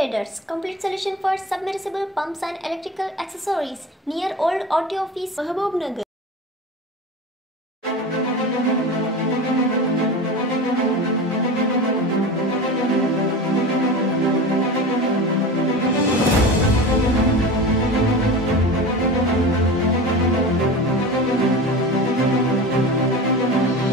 Traders, complete solution for submersible pumps and electrical accessories near Old Auto Office, Mahabubnagar.